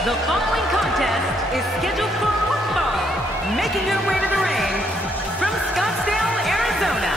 The following contest is scheduled for one fall. Making her way to the ring from Scottsdale, Arizona,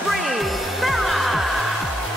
Brie Bella.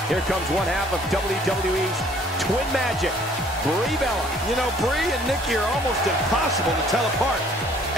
Here comes one half of WWE's Twin Magic, Brie Bella. You know, Brie and Nikki are almost impossible to tell apart,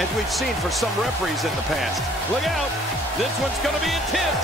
as we've seen for some referees in the past. Look out, this one's going to be intense.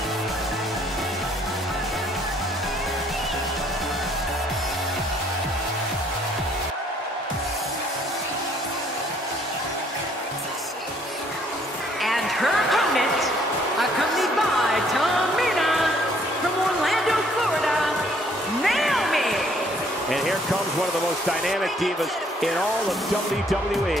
One of the most dynamic divas in all of WWE,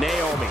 Naomi.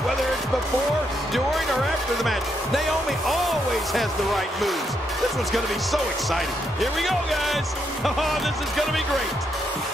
Whether it's before, during, or after the match, Naomi always has the right moves. This one's going to be so exciting. Here we go, guys. Oh, this is going to be great.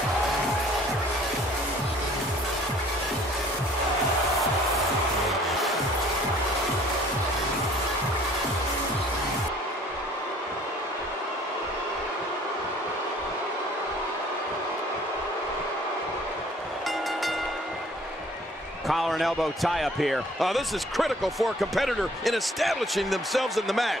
Collar and elbow tie up here. Uh, this is critical for a competitor in establishing themselves in the match.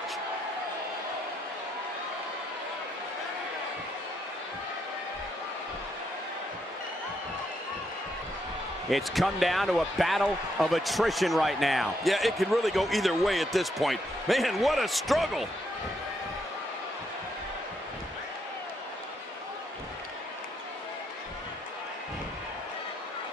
It's come down to a battle of attrition right now. Yeah, it could really go either way at this point. Man, what a struggle.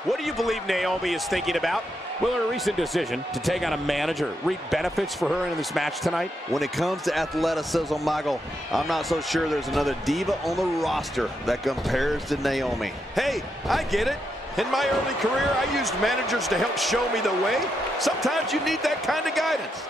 What do you believe Naomi is thinking about? Will her recent decision to take on a manager reap benefits for her in this match tonight? When it comes to athleticism, Michael, I'm not so sure there's another diva on the roster that compares to Naomi. Hey, I get it. In my early career, I used managers to help show me the way. Sometimes you need that kind of guidance.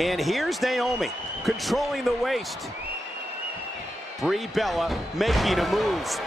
And here's Naomi controlling the waist. Brie Bella making a move.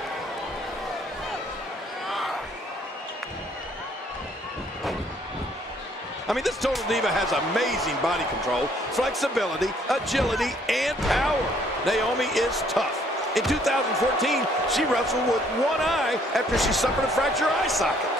I mean, this Total Diva has amazing body control, flexibility, agility, and power. Naomi is tough. In 2014, she wrestled with one eye after she suffered a fractured eye socket.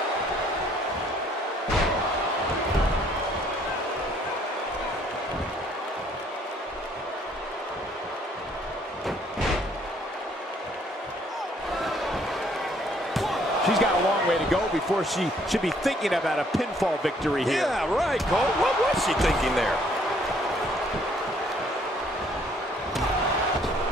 She's got a long way to go before she should be thinking about a pinfall victory here. Yeah, right, Cole. What was she thinking there?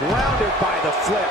Grounded by the flip.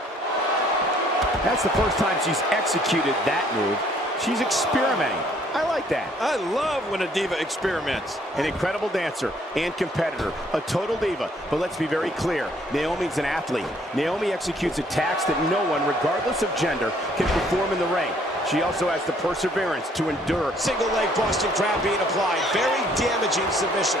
That's the first time she's executed that move. She's experimenting. I like that. I love when a diva experiments. An incredible dancer and competitor, a total diva. But let's be very clear, Naomi's an athlete. Naomi executes attacks that no one, regardless of gender, can perform in the ring. She also has the perseverance to endure. Single leg Boston Crab being applied. Very damaging submission.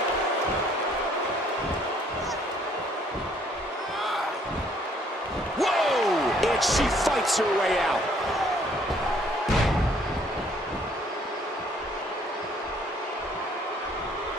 Whoa! And she fights her way out.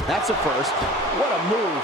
That's a first. What a move.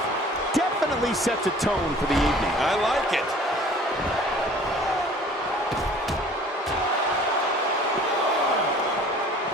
Definitely sets a tone for the evening. I like it.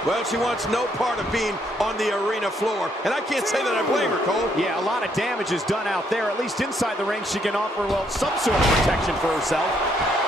Well, she wants no part of being on the arena floor. And I can't say that I blame her, Cole. Yeah, a lot of damage is done out there. At least inside the ring, she can offer, well, some sort of protection for herself.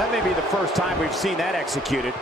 That may be the first time we've seen that executed.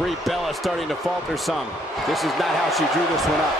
Brie Bella starting to falter some. This is not how she drew this one up.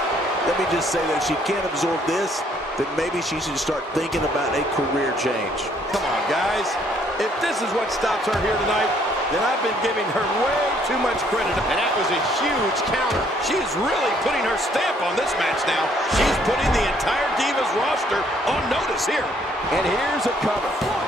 Let me just say that if she can't absorb this, then maybe she should start thinking about a career change. Come on, guys. If this is what stops her here tonight, then I've been giving her way too much credit. Was a huge counter. She's really putting her stamp on this match now. She's putting the entire Divas roster on notice here. And here's a cover. One,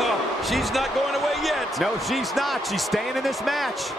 Oh, she's not going away yet. No, she's not. She's staying in this match.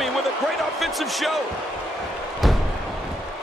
Naomi with a great offensive show.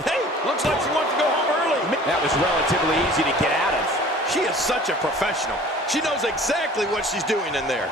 Hey, looks like she wants to go home early. That was relatively easy to get out of. She is such a professional. She knows exactly what she's doing in there.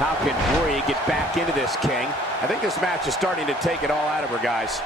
How can Brie get back into this, King? I think this match is starting to take it all out of her, guys.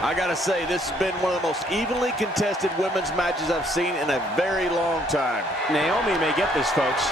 I got to say, this has been one of the most evenly contested women's matches I've seen in a very long time. Naomi may get this, folks.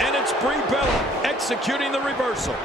And it's Brie Bella executing the reversal.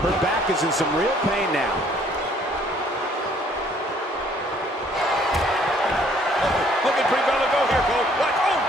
Her back is in some real pain now. Oh, look at Brie Bella go here, Cole. What? Oh!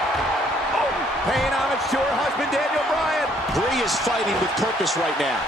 Oh! Paying homage to her husband, Daniel Bryan. Brie is fighting with purpose right now.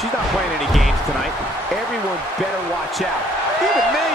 She's not playing any games tonight. Everyone better watch out. Even me.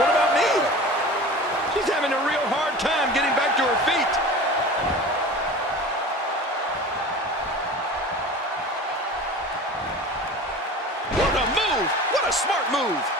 What about me? She's having a real hard time getting back to her feet. What a move! What a smart move!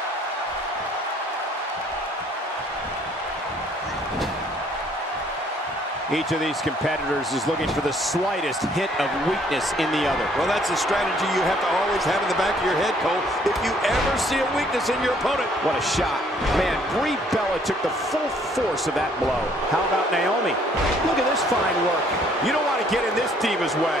Each of these competitors is looking for the slightest hint of weakness in the other. Well, that's a strategy you have to always have in the back of your head, Cole. If you ever see a weakness in your opponent. What a shot. Man, Brie Bella took the full force of that blow. How about Naomi? Look at this fine work. You don't want to get in this diva's way.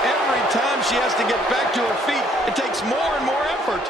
Every time she has to get back to her feet, it takes more and more effort.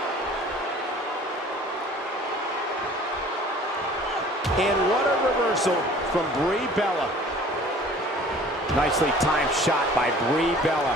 And reversal from Brie Bella. Nicely timed shot by Brie Bella.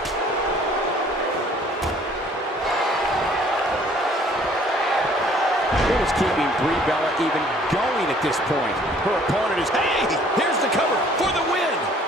What is keeping Brie Bella even going at this point? Her opponent is... Hey! Here's the cover for the win!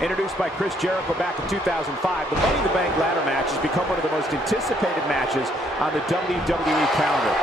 Introduced by Chris Jericho back in 2005, the Money in the Bank ladder match has become one of the most anticipated matches on the WWE calendar.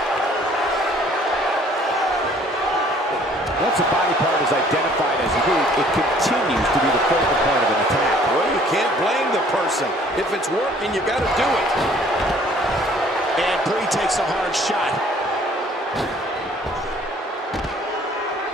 Once a body part is identified as weak, it continues to be the focal point of an attack. Well, you can't blame the person. If it's working, you got to do it. And Brie takes a hard shot.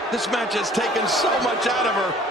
This match has taken so much out of her.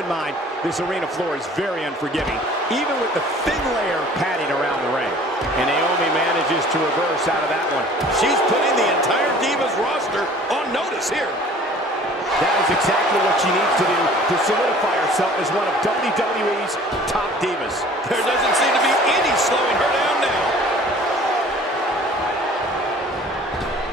In mind, this arena floor is very unforgiving, even with the thin layer of padding around the ring. And Naomi manages to reverse out of that one. She's putting the entire Divas roster on notice here. That is exactly what she needs to do to solidify herself as one of WWE's top divas. There doesn't seem to be any slowing her down now.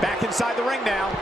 Back inside the ring now.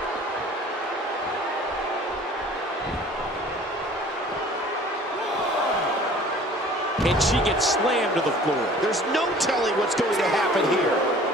and she gets slammed to the floor. There's no telling what's going to happen here.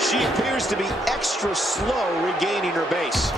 She appears to be extra slow regaining her base.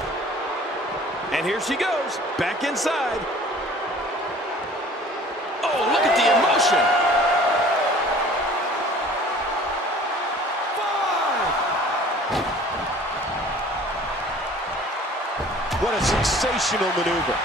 And here she goes, back inside. Sensational maneuver.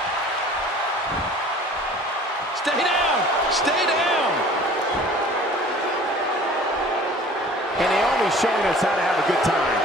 Stay down, stay down. And Naomi's showing us how to have a good time.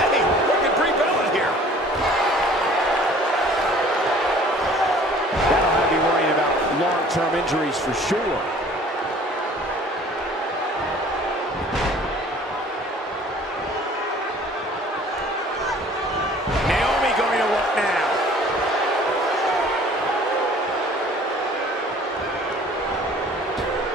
Hey, look at Brie Bella here. That'll have you worrying about long-term injuries for sure.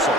Reversal.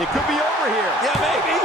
It could be over here. Yeah, maybe.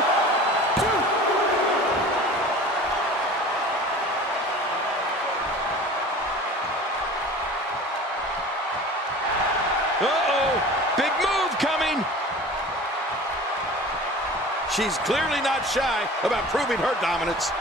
Uh-oh, big move coming. She's clearly not shy about proving her dominance.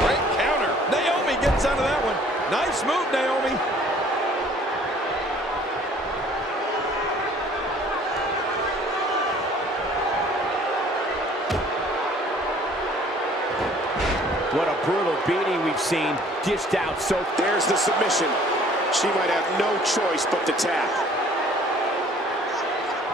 Great counter. Naomi gets out of that one. Nice move, Naomi. Seen dished out so There's the submission. She might have no choice but to tap.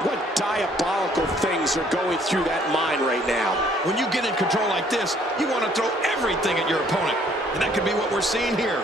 What diabolical things are going through that mind right now? When you get in control like this, you want to throw everything at your opponent. And that could be what we're seeing here.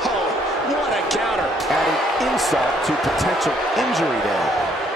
Oh, what a counter. adding insult to potential injury there.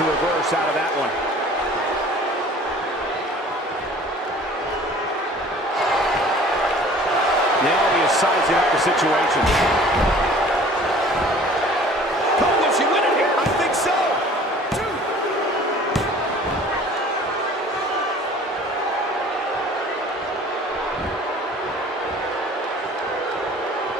To reverse out of that one. Naomi is sizing up the situation.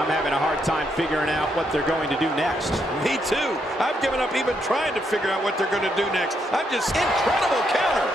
I'm having a hard time figuring out what they're going to do next. Me too. I've given up even trying to figure out what they're going to do next. I'm just incredible counter.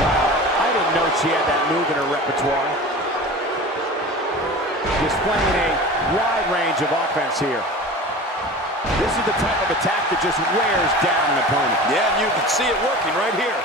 Wow. I didn't know she had that move in her repertoire. Displaying a wide range of offense here. This is the type of attack that just wears down an opponent. Yeah, and you can see it working right here.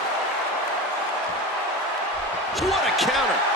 What a counter.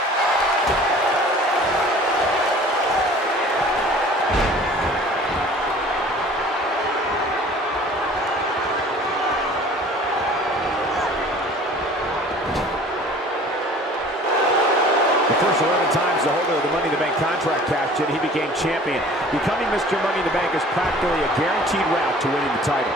In, he became champion. Becoming Mr. Money in the Bank is practically a guaranteed route to winning the title.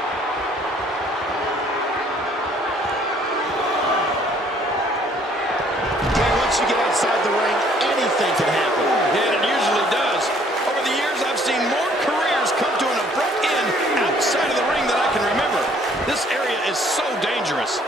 Man, once you get outside the ring, anything can happen. Yeah, it usually does. Over the years, I've seen more careers come to an abrupt end outside of the ring than I can remember. This area is so dangerous.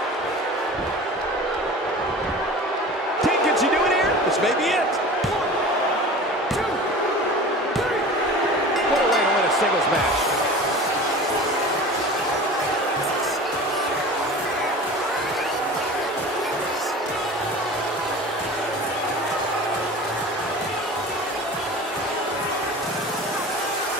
Match.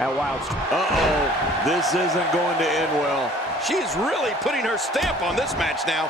at Wild. Uh-oh, this isn't going to end well. She is really putting her stamp on this match now.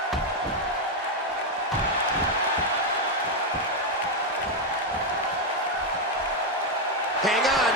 Hang on.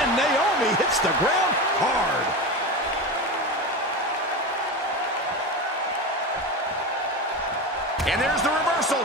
And Naomi hits the ground hard. And there's the reversal.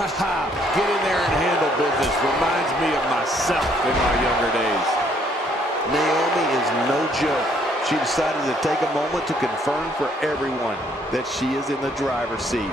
Ha ha! Get in there and handle business. Reminds me of myself in my younger joke. She decided to take a moment to confirm for everyone that she is in the driver's seat.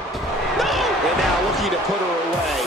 No! And now looking to put her away.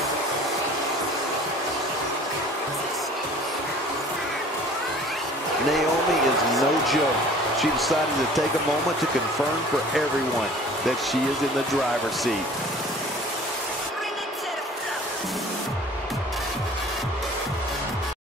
Naomi is no joke. She decided to take a moment to confirm for everyone that she is in the driver's seat.